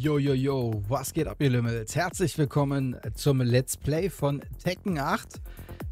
Yo, yo, yo, was geht ab, ihr Limmels? Herzlich willkommen zum Let's Play von Tekken 8.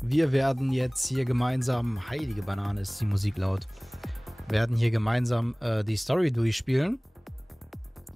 Wir werden jetzt hier gemeinsam, heilige Banane ist die Musik laut, werden hier gemeinsam äh, die Story durchspielen.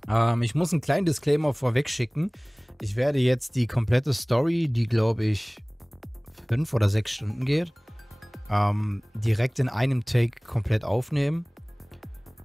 Ähm, ich muss einen kleinen Disclaimer vorweg schicken. Ich werde jetzt die komplette Story, die glaube ich fünf oder sechs Stunden geht, ähm, direkt in einem Take komplett aufnehmen.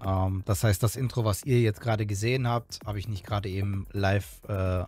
Ähm, das heißt, das Intro, was ihr jetzt gerade gesehen habt, habe ich nicht gerade eben live äh,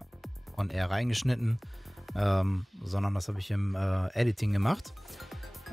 on air reingeschnitten, ähm, sondern das habe ich im äh, Editing gemacht.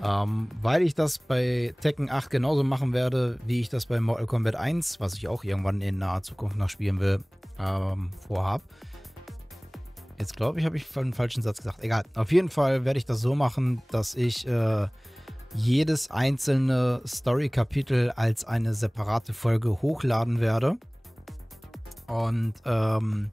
Ähm, weil ich das bei Tekken 8 genauso machen werde, wie ich das bei Mortal Kombat 1, was ich auch irgendwann in naher Zukunft noch spielen will, ähm, vorhab. Jetzt glaube ich, habe ich einen falschen Satz gesagt. Egal. Auf jeden Fall werde ich das so machen, dass ich äh, jedes einzelne Story-Kapitel als eine separate Folge hochladen werde. Und ähm,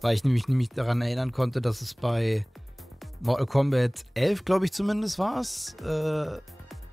weil ich nämlich, nämlich daran erinnern konnte, dass es bei Mortal Kombat 11, glaube ich zumindest war es, äh,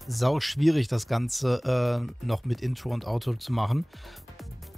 sau schwierig, das Ganze äh, noch mit Intro und Auto zu machen.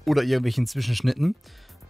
Oder irgendwelchen Zwischenschnitten.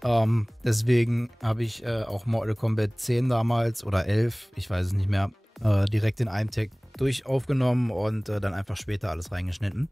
Ähm, deswegen habe ich äh, auch Mortal Kombat 10 damals oder 11, ich weiß es nicht mehr, äh, direkt in einem Tag durch aufgenommen und äh, dann einfach später alles reingeschnitten.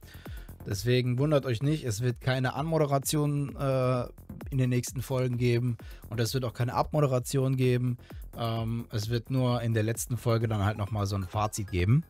Deswegen wundert euch nicht, es wird keine Anmoderation äh, in den nächsten Folgen geben und es wird auch keine Abmoderation geben. Ähm, es wird nur in der letzten Folge dann halt nochmal so ein Fazit geben,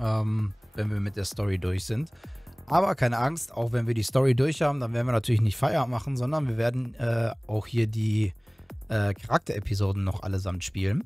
ähm, wenn wir mit der Story durch sind. Aber keine Angst, auch wenn wir die Story durch haben, dann werden wir natürlich nicht Feierabend machen, sondern wir werden äh, auch hier die äh, Charakterepisoden noch allesamt spielen.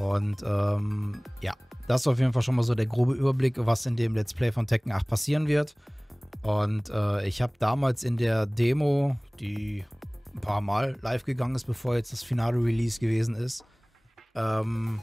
Und ähm, ja, das ist auf jeden Fall schon mal so der grobe Überblick, was in dem Let's Play von Tekken 8 passieren wird. Und äh, ich habe damals in der Demo, die ein paar Mal live gegangen ist, bevor jetzt das finale Release gewesen ist, ähm,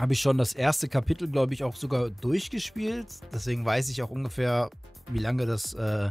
habe ich schon das erste Kapitel, glaube ich, auch sogar durchgespielt. Deswegen weiß ich auch ungefähr, wie lange das, äh,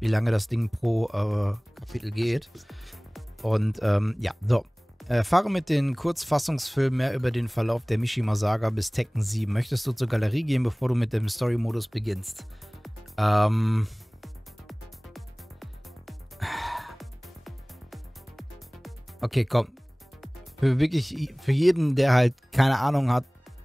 wie lange das Ding pro äh, Kapitel geht. Und ähm, ja, so, Erfahre mit den Kurzfassungsfilmen mehr über den Verlauf der Mishima-Saga bis Tekken 7. Möchtest du zur Galerie gehen, bevor du mit dem Story-Modus beginnst? Ähm. Okay, komm. Für wirklich, für jeden, der halt keine Ahnung hat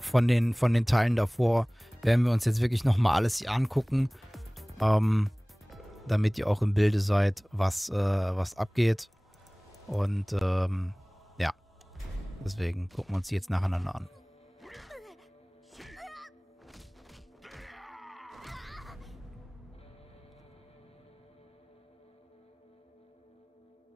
von den, von den Teilen davor, werden wir uns jetzt wirklich nochmal alles hier angucken. Ähm, damit ihr auch im Bilde seid, was, äh, was abgeht. Und ähm, Deswegen gucken wir uns die jetzt nacheinander an.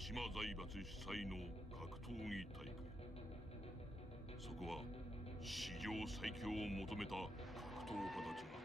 島財閥主催の格闘技大会。そこは史上最強を求めた格闘家たちが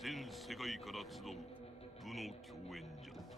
全世界から集う部の共演じゃった。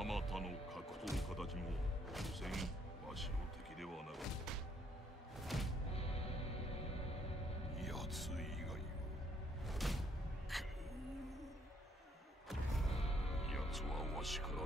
あまたの格闘家たちも所詮わしの敵ではなかったやつい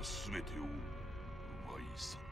全てを奪い去った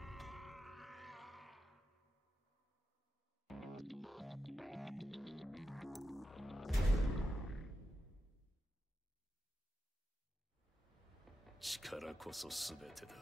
力こそ全てだ。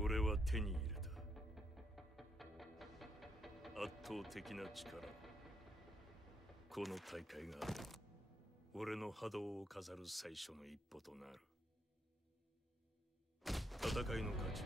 俺は手に入れた。圧倒的な力。この大会が俺の波動を飾る最初の一歩となる。戦いの価値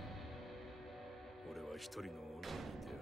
俺は一人の女に出会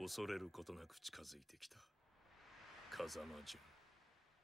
う。恐れることなく近づいてきた。風間純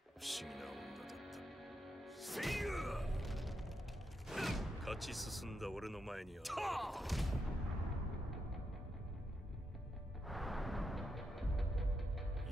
不思議な女だった。セイ勝ち進んだ俺の前に現れた。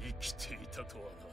生きていたとはな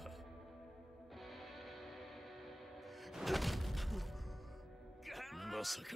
まさか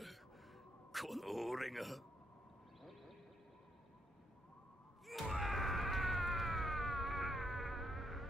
この俺が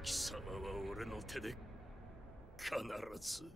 貴様は俺の手で必ず。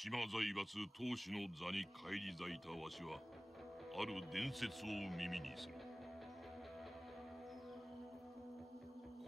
島財閥当主の座に返り咲いたわしはある伝説を耳にする。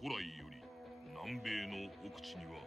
古来より南米の奥地には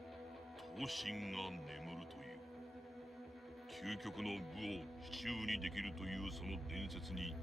刀身が眠るという。究極の武を手中にできるというその伝説に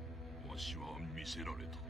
わしは見せられた。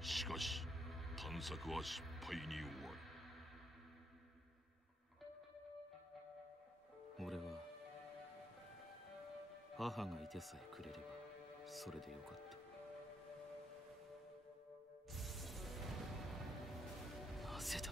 しかし探索は失敗に終わ俺は母がいてさえくれればそれでよかった。なぜだ。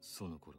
その頃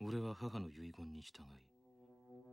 俺は母の遺言に従い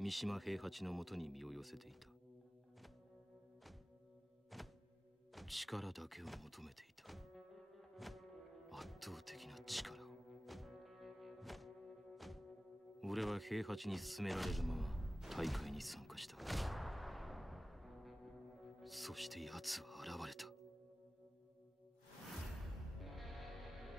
三島平八のもとに身を寄せていた。力だけを求めていた。圧倒的な力を。俺は平八に進められるまま大会に参加した。そして奴は現れた。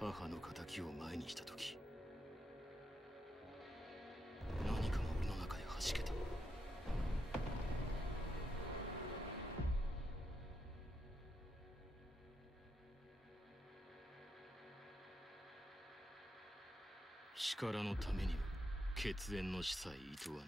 母の敵を前にした時力のためには血縁の死さえ厭わない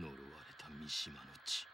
呪われた三島の血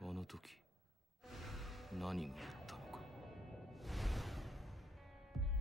あの時何があったのか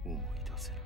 思い出せる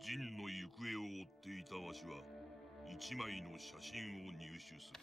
陣の行方を追っていたわしは一枚の写真を入手する。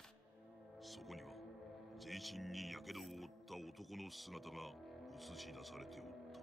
そこには全身に火傷を負った男の姿が映し出されておった。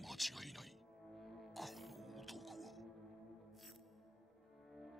間違いない。この男は。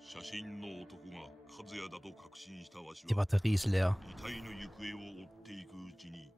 写真の男が和也だと確信したわし Die は Batterie ist leer. 遺体の行方を追っていくうちに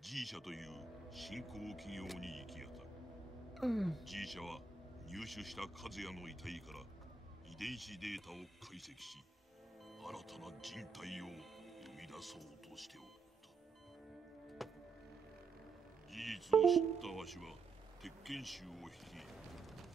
G 社という新興企業に行き当たる。G 社は入手した和也の遺体から遺伝子データを解析し新たな人体を生み出そうとしておった。事実を知ったわしは鉄拳衆を率い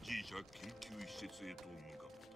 G 社研究施設へと向かった。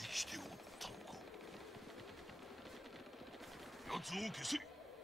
生きておったのか。奴を消せ。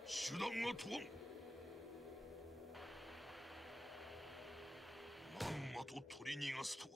手段は問わん。り逃がすとは。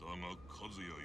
だが和也よ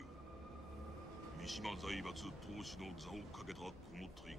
三島財閥当主の座をかけたこの大会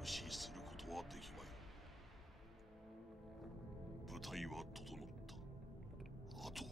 無視することはできまい。舞台は整った。あとは。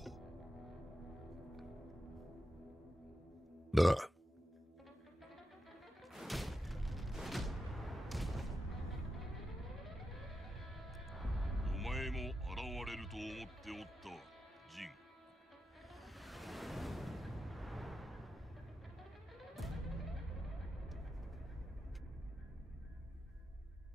お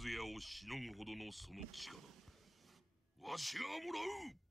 和也をしのぐほどのその力わしがもらう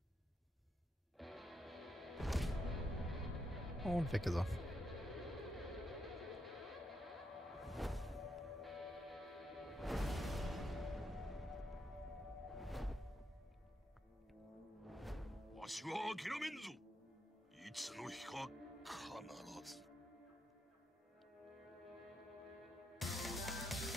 Und weg ist er.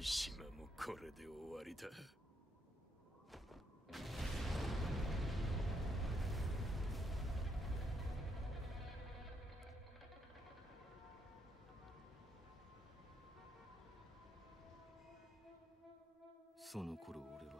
島もこれで終わりだ。その頃俺は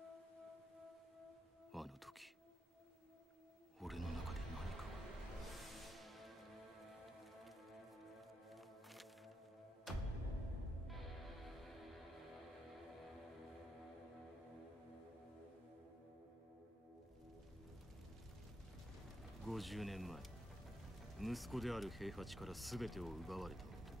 50年前息子である平八から全てを奪われた男。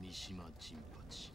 三島陣八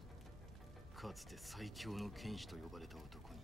かつて最強の剣士と呼ばれた男に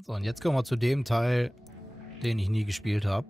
So, und jetzt kommen wir zu dem Teil, den ich nie gespielt habe.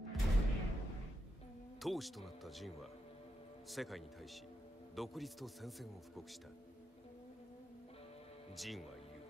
当主となったジンは世界に対し独立と戦線を布告したジンは言う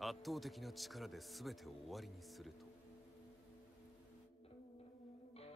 圧倒的な力で全てを終わりにすると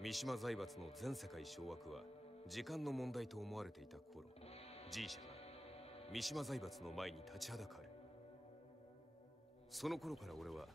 三島財閥の全世界掌握は時間の問題と思われていた頃 G 社が三島財閥の前に立ちはだかるその頃から俺は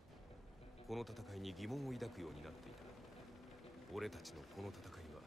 この戦いに疑問を抱くようになっていた。俺たちのこの戦いは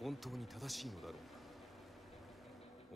本当に正しいのだろうか。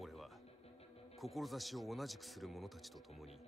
俺は志を同じくする者たちと共に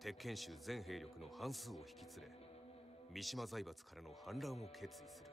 鉄拳衆全兵力の半数を引き連れ三島財閥からの反乱を決意する。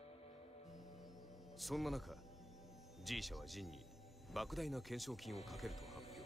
そんな中 G 社は陣に莫大な懸賞金をかけると発表。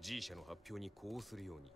G 社の発表に呼応するように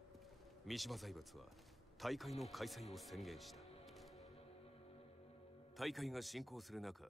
三島財閥は大会の開催を宣言した。大会が進行する中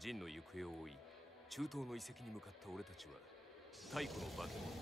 ジンの行方を追い中東の遺跡に向かった俺たちは太古の化け物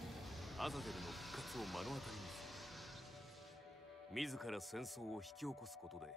アザゼルの復活を目の当たりにする。自ら戦争を引き起こすことで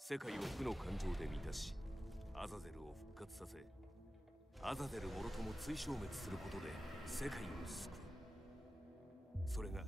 世界を負の感情で満たしアザゼルを復活させアザゼルもろとも追消滅することで世界を救う。それが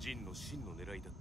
ジンの真の狙いだっ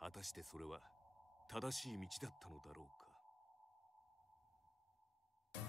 た。果たしてそれは正しい道だったのだろうか。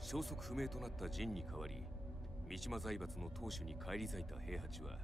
消息不明となったジンに代わり三島財閥の当主に返り咲いた平八は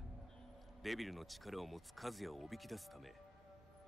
デビルの力を持つ一八をおびき出すため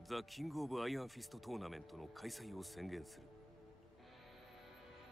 The King of Iron Fist Tournament の開催を宣言する。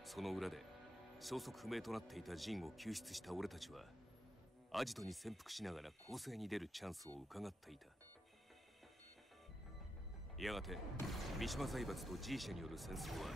その裏で消息不明となっていたジンを救出した俺たちはアジトに潜伏しながら攻勢に出るチャンスを伺っていた。やがて三島財閥と G 社による戦争は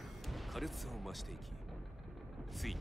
苛烈さを増していきついに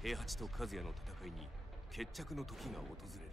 平八と和也の戦いに決着の時が訪れる。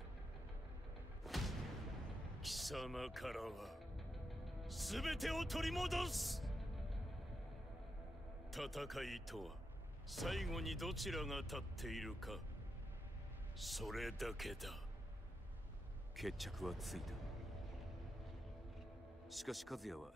貴様からは全てを取り戻す!戦いとは最後にどちらが立っているか。それだけだ。決着はついた。しかし和也は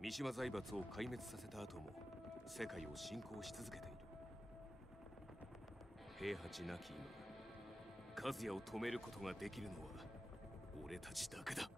三島財閥を壊滅させた後も世界を侵攻し続けている。平八なき今和也を止めることができるのは俺たちだけだ。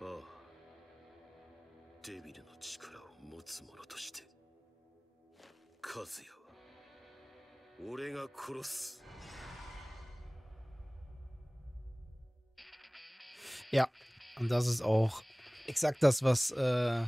ああデビルの力を持つ者として和也は俺が殺す Ja, und das ist auch exakt das, was äh,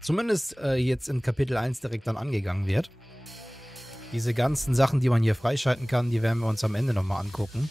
zumindest äh, jetzt in Kapitel 1 direkt dann angegangen wird. Diese ganzen Sachen, die man hier freischalten kann, die werden wir uns am Ende nochmal angucken.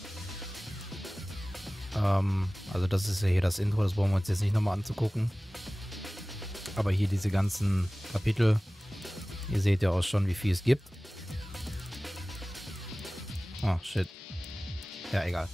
Ähm, also das ist ja hier das Intro, das brauchen wir uns jetzt nicht nochmal anzugucken. Aber hier diese ganzen Kapitel, ihr seht ja auch schon, wie viel es gibt. Ah, shit. Ja, egal.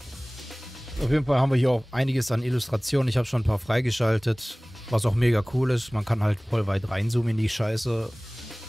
Auf jeden Fall haben wir hier auch einiges an Illustrationen. Ich habe schon ein paar freigeschaltet, was auch mega cool ist. Man kann halt voll weit reinzoomen in die Scheiße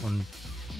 und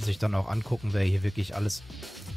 sich dann auch angucken, wer hier wirklich alles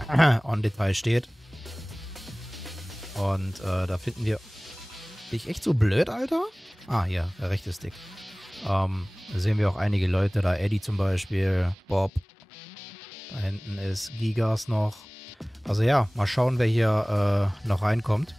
on Detail steht. Und äh, da finden wir... Bin ich echt so blöd, Alter? Ah, hier, der rechte Stick. Ähm, sehen wir auch einige Leute da. Eddie zum Beispiel, Bob. Da hinten ist Gigas noch. Also ja, mal schauen, wer hier äh, noch reinkommt.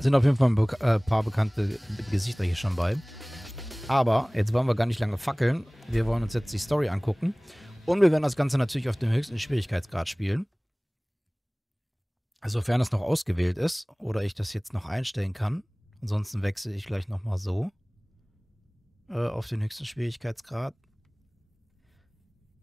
Sind auf jeden Fall ein be äh, paar bekannte Gesichter hier schon bei. Aber jetzt wollen wir gar nicht lange fackeln. Wir wollen uns jetzt die Story angucken. Und wir werden das Ganze natürlich auf dem höchsten Schwierigkeitsgrad spielen. Sofern es noch ausgewählt ist oder ich das jetzt noch einstellen kann. Ansonsten wechsle ich gleich nochmal so äh, auf den höchsten Schwierigkeitsgrad.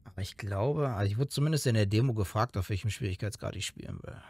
Aber ich glaube, also ich wurde zumindest in der Demo gefragt, auf welchem Schwierigkeitsgrad ich spielen will.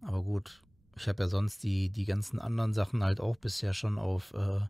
Aber gut, ich habe ja sonst die, die ganzen anderen Sachen halt auch bisher schon auf, äh,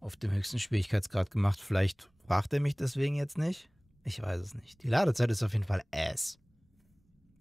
auf dem höchsten Schwierigkeitsgrad gemacht. Vielleicht fragt er mich deswegen jetzt nicht. Ich weiß es nicht. Die Ladezeit ist auf jeden Fall ass.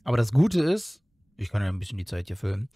Aber das Gute ist, ich kann ja ein bisschen die Zeit hier füllen,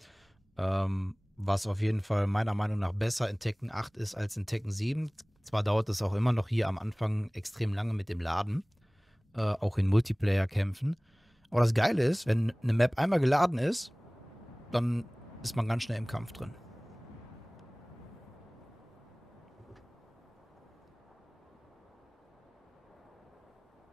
ähm, was auf jeden Fall meiner Meinung nach besser in Tekken 8 ist als in Tekken 7. Zwar dauert es auch immer noch hier am Anfang extrem lange mit dem Laden, äh, auch in Multiplayer-Kämpfen. Aber das Geile ist, wenn eine Map einmal geladen ist, dann ist man ganz schnell im Kampf drin.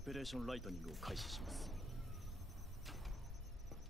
オペレーションライトニングを開始します。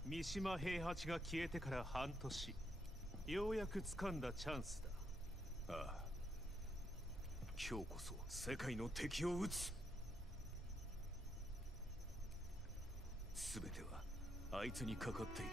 三島平八が消えてから半年。ようやく掴んだチャンスだ。ああ。今日こそ世界の敵を討つ。全てはあいつにかかっている。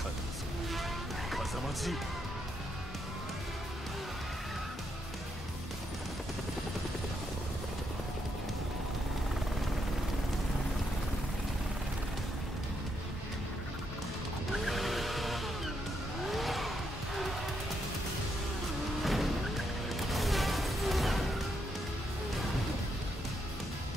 頼むぞ。風間じ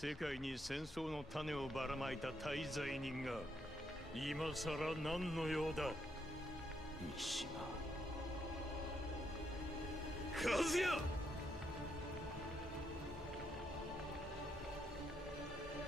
世界に戦争の種をばらまいた大罪人が今さら何の用だ？三島。和也！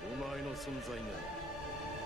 お前の存在が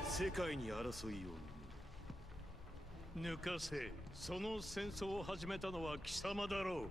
世界に争いを抜かせその戦争を始めたのは貴様だろう。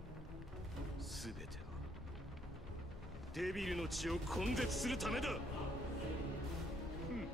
全て。はデビルの血を根絶するためだ。ふん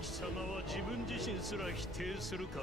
貴様は自分自身すら否定するか。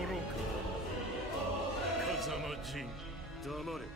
愚か風間仁。黙れ。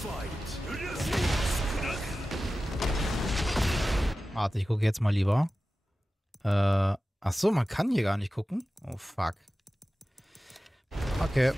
ファイト Warte, ich gucke jetzt mal lieber. Äh, ach so, man kann hier gar nicht gucken. Oh, fuck. Okay.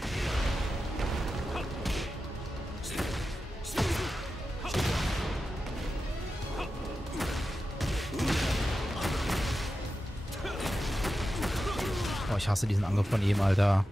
Oh, ich hasse diesen Angriff von ihm, Alter.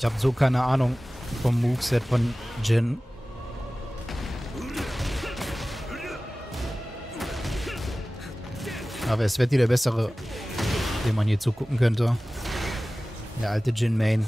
Ich habe so keine Ahnung vom Moveset von Jin. Aber es wird hier der bessere, den man hier zugucken könnte. Der alte Jin Main.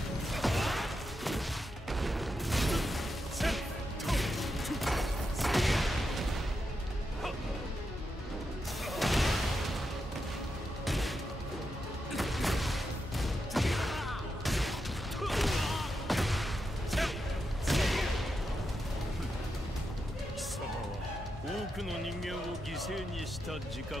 犠牲にした自覚は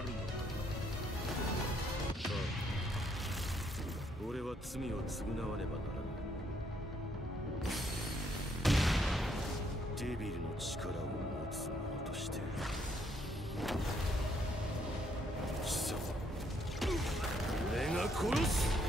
ある。のかあ俺は罪を償わねばならないデビルの力を持つ者として。貴様俺が殺す。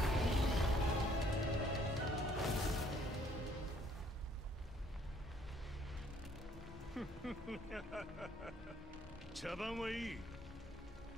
茶番はいい。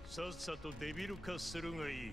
さっさとデビル化するがいい。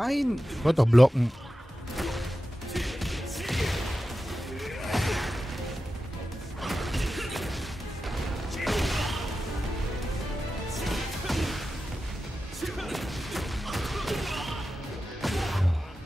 Nein! Ich wollte doch blocken.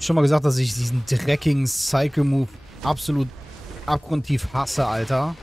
Schon mal gesagt, dass ich diesen dreckigen Cycle Move absolut abgrundtief hasse, Alter.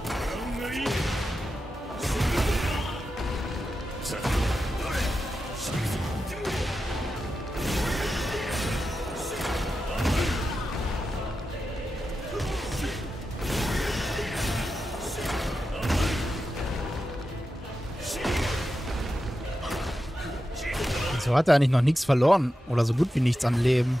So hat er eigentlich noch nichts verloren. Oder so gut wie nichts an Leben.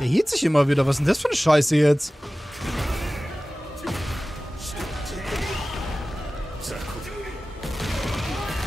Der hielt sich immer wieder. Was ist denn das für eine Scheiße jetzt?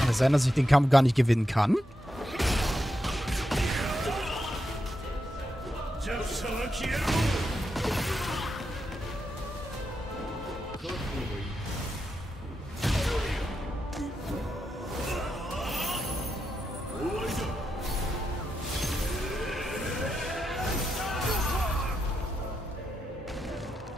Kann es sein, dass ich den Kampf gar nicht gewinnen kann?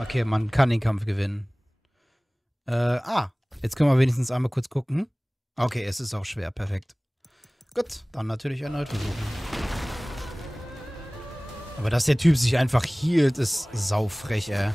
Okay, man kann den Kampf gewinnen. Äh, ah, jetzt können wir wenigstens einmal kurz gucken. Okay, es ist auch schwer, perfekt. Gut, dann natürlich erneut versuchen. Aber dass der Typ sich einfach hielt, ist saufrech, ey.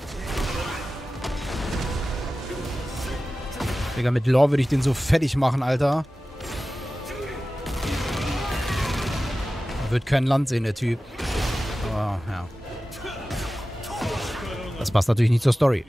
Digga, mit Lore würde ich den so fertig machen, Alter. Er wird kein Land sehen, der Typ. Aber, ja. Das passt natürlich nicht zur Story.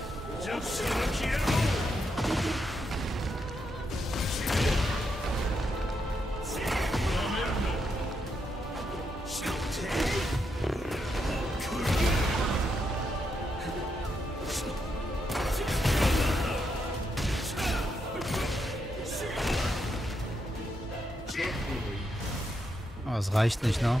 Es reicht nicht, ne?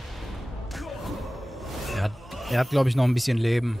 Er hat, er hat glaube ich, noch ein bisschen Leben.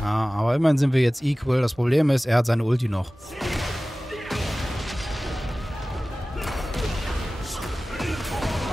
Ja, aber immerhin sind wir jetzt equal. Das Problem ist, er hat seine Ulti noch.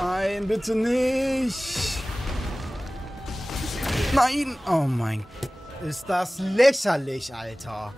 Nein, bitte nicht. Nein. Oh mein. Ist das lächerlich, Alter.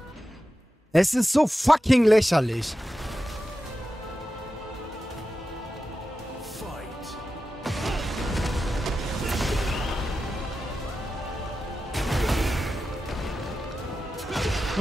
Es ist so fucking lächerlich.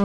Oh.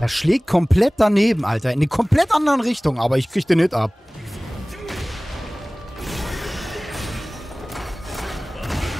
Er schlägt komplett daneben, Alter. In eine komplett anderen Richtung, aber ich krieg den nicht ab.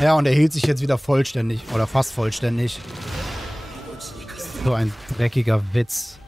Ja, und er hielt sich jetzt wieder vollständig. Oder fast vollständig. So ein dreckiger Witz.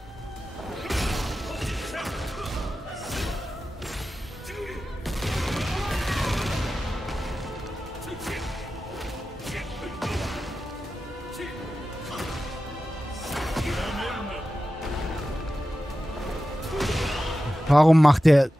Warum macht er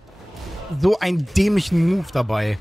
so einen dämlichen Move dabei?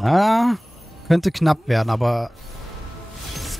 Ah, könnte knapp werden, aber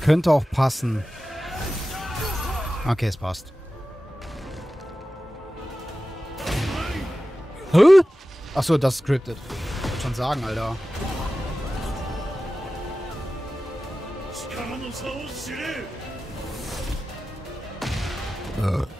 könnte auch passen. Okay, es passt. Hä? Achso, das ist scripted. Ich wollte schon sagen, Alter. Äh.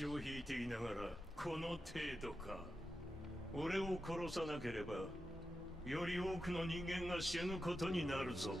血を引いていながらこの程度か。俺を殺さなければより多くの人間が死ぬことになるぞ。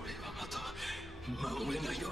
俺はまた守れないよ。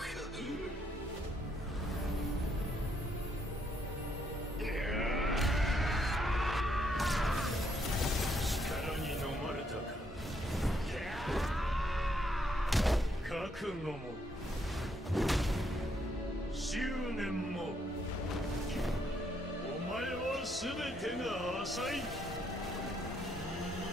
say?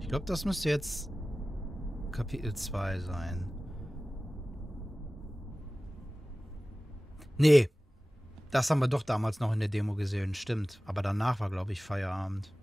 Ich glaube, das müsste jetzt Kapitel 2 sein. Nee, das haben wir doch damals noch in der Demo gesehen. Stimmt. Aber danach war, glaube ich, Feierabend.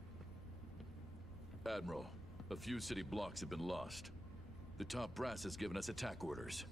Admiral, a few city blocks have been lost. The top brass has given us attack orders.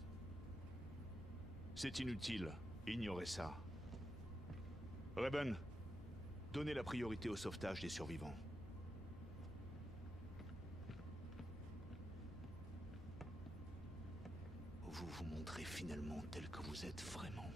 C'est inutile. Ignorez ça. Reben, donnez la priorité au sauvetage des survivants. Vous vous montrez finalement tel que vous êtes vraiment.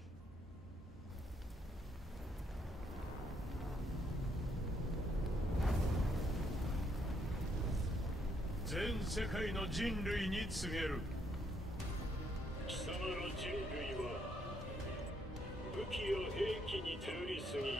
世界の人類に告げる。貴様ら人類は武器や兵器に頼りすぎ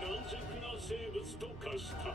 軟弱な生物と化した。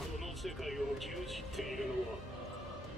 この世界を牛耳っているのは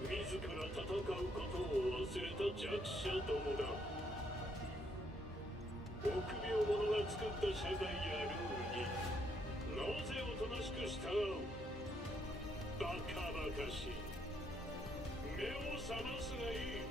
自ら戦うことを忘れた弱者どもだ。臆病者が作った社会やルールになぜおとなしく従う？バカバカし目を覚ますがいい。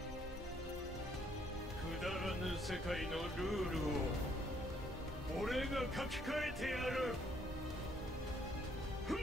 くだらぬ世界のルールを俺が書き換えてやる。ふん。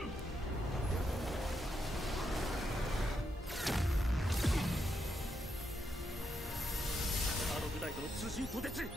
あの部隊との通信途絶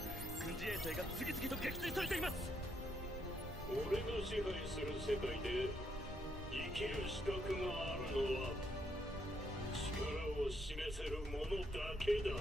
軍事衛星が次々と撃墜されています。俺が支配する世界で生きる資格があるのは力を示せる者だけだ。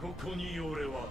ここに俺は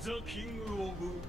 ザ・キング・オブ・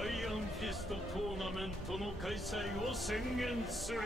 アイアンフィストトーナメントの開催を宣言する。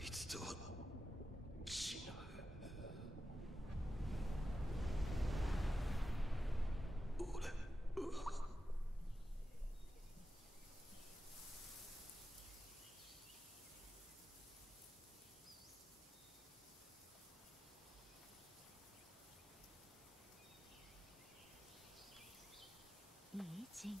いいジン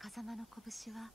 風間の拳は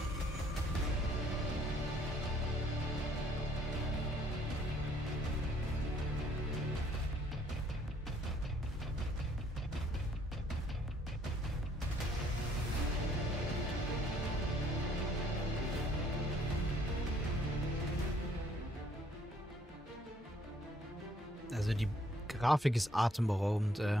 Also die Grafik ist atemberaubend, ey.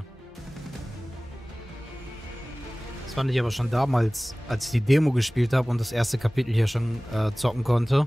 Das fand ich aber schon damals, als ich die Demo gespielt habe und das erste Kapitel hier schon äh, zocken konnte.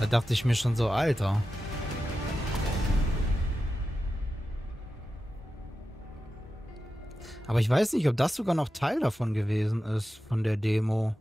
Da dachte ich mir schon so, Alter. Aber ich weiß nicht, ob das sogar noch Teil davon gewesen ist, von der Demo.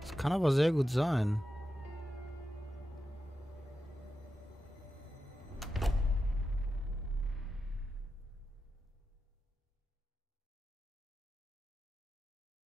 Das kann aber sehr gut sein.